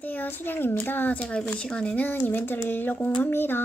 안녕하세요, 수량입니다. 제가 이번 시간에는 이벤트를 열려고 합니다.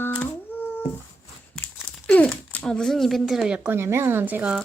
우. 어, 무슨 이벤트를 열 거냐면, 제가,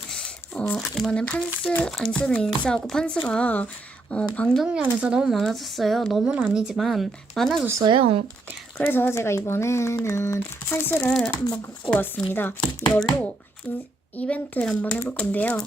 어, 이번엔 판스, 안 쓰는 인스하고 판스가, 어, 방종량에서 너무 많아졌어요. 너무는 아니지만, 많아졌어요. 그래서 제가 이번에는 판스를 한번 갖고 왔습니다. 이걸로 인- 이벤트를 한번 해볼 건데요.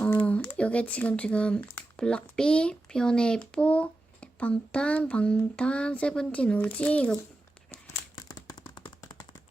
어, 요게 지금, 지금, 블락비, 비오네이포, 방탄, 방탄, 세븐틴 우지, 이거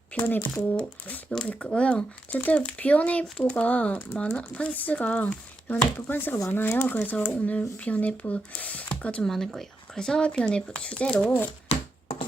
비오네이포 이렇게 있고요. 제때 비오네이포가 많아, 판스가 비오네이포 판스가 많아요. 그래서 오늘 비오네이포가 좀 많을 거예요. 그래서 비오네이포 주제로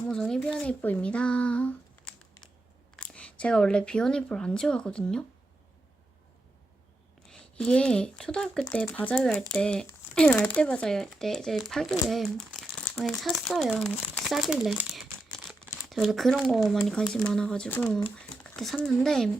모성이 비오네이포입니다. 제가 원래 비오네이포를 안 좋아하거든요. 이게 초등학교 때 바자회 할 때, 바자회 할때 이제 팔길래 아예 샀어요. 싸길래. 제가 그런 거 많이 관심 많아가지고 그때 샀는데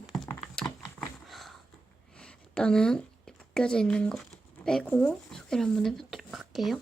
일단은 묶여져 있는 거 빼고 소개를 한번 해보도록 할게요.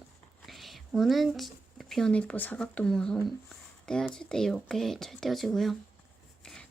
이거는 비어네이포 사각도 모성 떼어질 때 이렇게 잘 떼어지고요.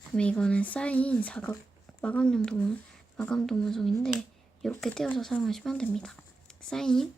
그다음에 이거는 사인 사각 마감용 도모 마감 도모성인데 이렇게 떼어서 사용하시면 됩니다. 사인.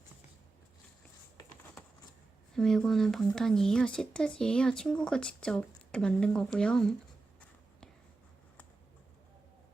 이거는 방탄이에요. 시트지예요. 친구가 직접 만든 거고요.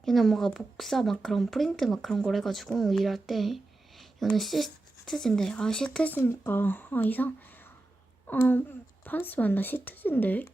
얘는 뭔가 복사 막 그런 프린트 막 그런 걸 해가지고 일할 때 이거는 시트지인데 아 시트지니까 아 이상 아 판스 맞나 시트지인데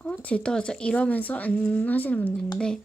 아 질떠서 이러면서 안 하시는 분들인데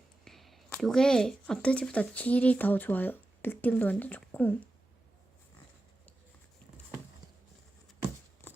요게 아트지보다 질이 더 좋아요. 느낌도 완전 좋고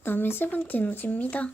다음에 세븐틴 우지입니다.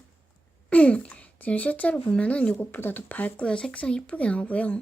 지금 실제로 보면은 이것보다 더 밝고요. 색상 이쁘게 나오고요.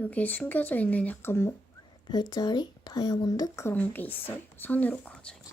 여기에 숨겨져 있는 약간 뭐 별자리, 다이아몬드 그런 게 있어요. 선으로 그어져 있는.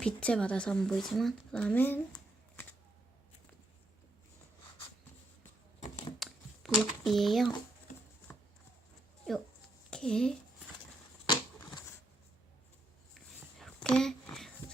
빛에 받아서 안 보이지만 그다음엔 블록비예요. 이렇게 이렇게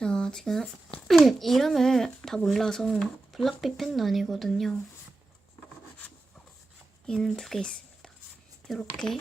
저 지금 이름을 다 몰라서 블락비 펜도 아니거든요. 얘는 두 개 있습니다. 이렇게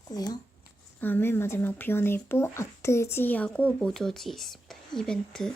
있고요. 다음에 마지막 비어네이포 아트지하고 모조지 있습니다. 이벤트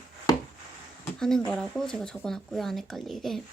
하는 거라고 제가 적어놨고요. 안 헷갈리게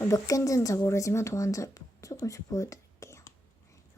어, 몇 개인지는 잘 모르지만 더한 잘 조금씩 보여드릴게요.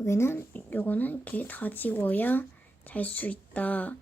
여기는 요거는 이렇게 다 지워야 잘 수 있다.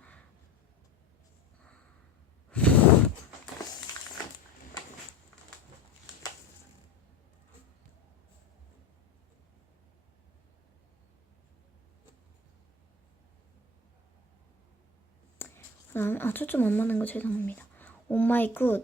그다음에 아 초점 안 맞는 거 죄송합니다. 오 마이 굿,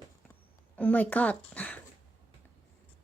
오 마이 갓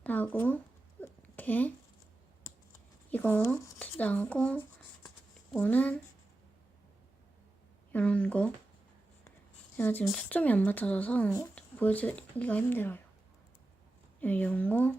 하고 이렇게 이거 투자하고 이거는 이런 거 제가 지금 초점이 안 맞춰져서 좀 보여드리기가 힘들어요. 이런 거,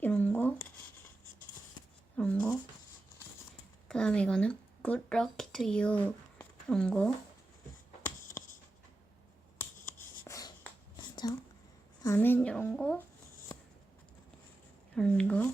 이런 거, 이런 거. 그 다음에 이거는 Good Luck to You 이런 거. 자, 다음엔 이런 거, 이런 거.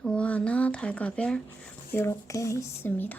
노아나 달가별 이렇게 있습니다.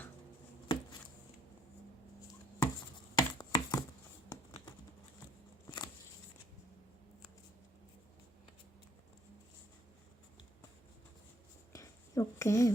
이렇게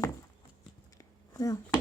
고요.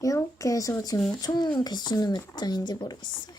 이렇게 해서 지금 총 개수는 몇 장인지 모르겠어요.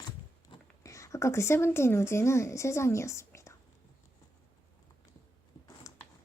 아까 그 세븐틴 우지는 세 장이었습니다.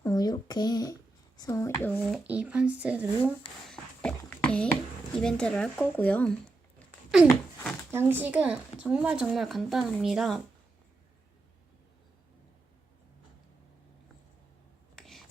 어, 이렇게 해서 요, 이 판스로 예, 이벤트를 할 거고요. 양식은 정말 정말 간단합니다.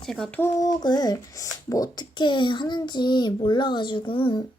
제가 톡을 뭐 어떻게 하는지 몰라가지고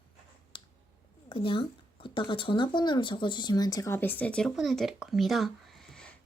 그냥 걷다가 전화번호를 적어주시면 제가 메시지로 보내드릴 겁니다.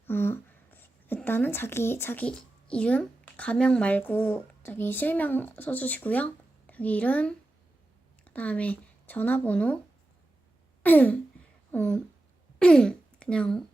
어, 일단은 자기 자기 이름 가명 말고 자기 실명 써주시고요. 자기 이름 그다음에 전화번호, 어, 그냥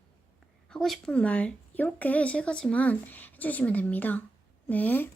하고 싶은 말 이렇게 세 가지만 해주시면 됩니다. 네.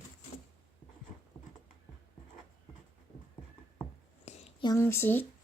양식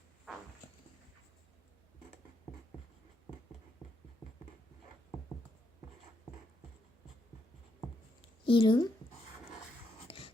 이름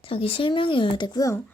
자기 실명이어야 되고요.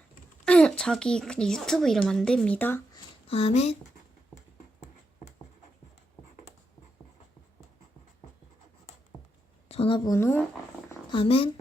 자기 그냥 유튜브 이름 안 됩니다. 다음에 전화번호 다음엔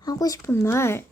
하고 싶은 말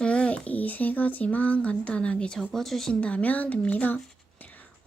을 이 세 가지만 간단하게 적어주신다면 됩니다.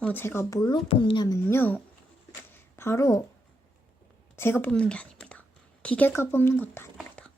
어, 제가 뭘로 뽑냐면요. 바로 제가 뽑는 게 아닙니다. 기계가 뽑는 것도 아닙니다.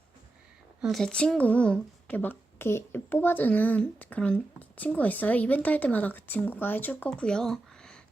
어, 제 친구 이렇게 막 이렇게 뽑아주는 그런 친구가 있어요. 이벤트 할 때마다 그 친구가 해줄 거고요.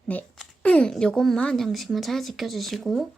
네, 요것만 양식만 잘 지켜주시고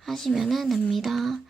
하시면은 됩니다.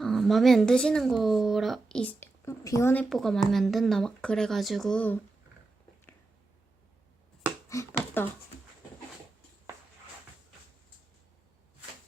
어, 마음에 안 드시는 거라 이 비원해뽀가 마음에 안 든다 막 그래가지고 맞다.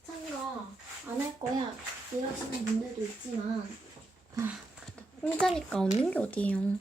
참가 안 할 거야 이러시는 분들도 있지만 아 공짜니까 없는 게 어디예요.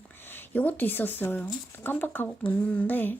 이것도 있었어요. 깜빡하고 못 넣는데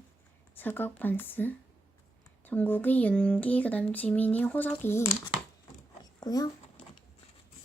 사각 반스 정국이 윤기 그다음 지민이 호석이 있고요.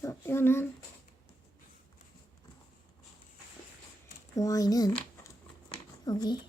요, 요는 요 아이는 여기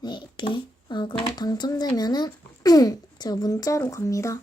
네 이렇게 어, 그거 당첨 되면은 제가 문자로 갑니다.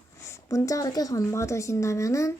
문자를 계속 안 받으신다면은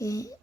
이렇게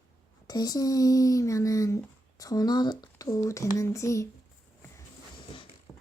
되시면은 전화도 되는지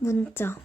문자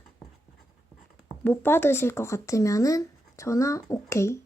못 받으실 것 같으면은 전화 오케이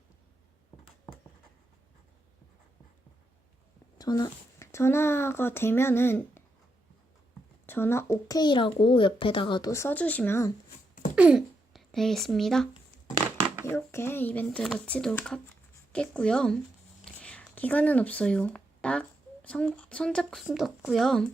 전화 전화가 되면은 전화 오케이라고 옆에다가도 써주시면 되겠습니다. 이렇게 이벤트 마치도록 하겠고요. 기간은 없어요. 딱 선, 선착순 떴고요.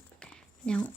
그냥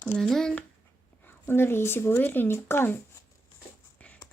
그러면은 오늘이 25일이니까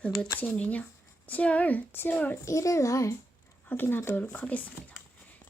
그 며칠이냐? 7월 7월 1일 날 확인하도록 하겠습니다.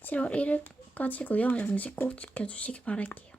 7월 1일까지고요. 양식 꼭 지켜주시기 바랄게요.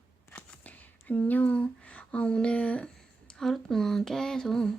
안녕. 아, 오늘 하루 동안 계속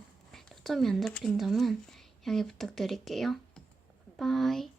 초점이 안 잡힌 점은 양해 부탁드릴게요. 바이.